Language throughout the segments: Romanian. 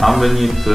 Am venit uh,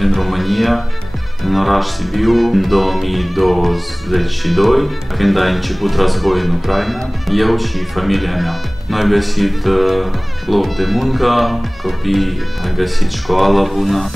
în România, în oraș Sibiu, în 2022, când a început războiul în Ucraina, eu și familia mea. Noi am găsit uh, loc de muncă, copii au găsit școală bună.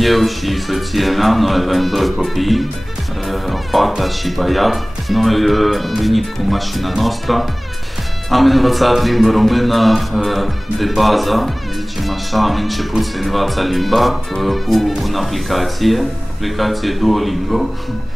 Eu și soția mea, noi avem doi copii, uh, o fată și băiat. Noi uh, venit cu mașina noastră, am învățat limba română de bază, zicem așa, am început să învăț limba cu o aplicație, aplicație Duolingo.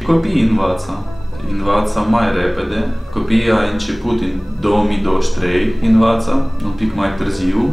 Copiii învață, învață mai repede. Copiii au început în 2023, învață un pic mai târziu,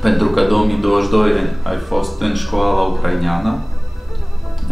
pentru că 2022 ai fost în școala ucraineană,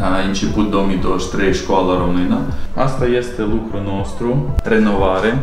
a început 2023 școala română. Asta este lucrul nostru, renovare,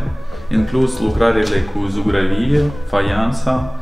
inclus lucrările cu zugrăvie, faianța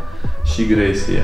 și gresie.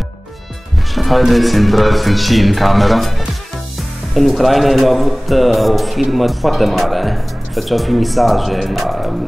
Haideți să intrați și în camera. În Ucraina el a avut uh, o firmă foarte mare, făceau finisaje la um,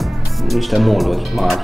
niște moluri mari.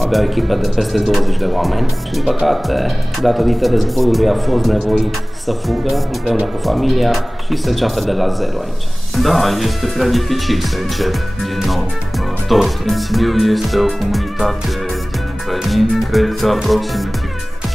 Avea o echipă de peste 20 de oameni și, din păcate, datorită războiului a fost nevoit să fugă împreună cu familia și să înceapă de la zero aici. Da, este prea dificil să încep din nou uh, tot. În Sibiu este o comunitate din ucraineni, cred că aproximativ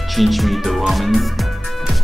5.000 de oameni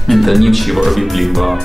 întâlnim și vorbim limba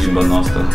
limba noastră.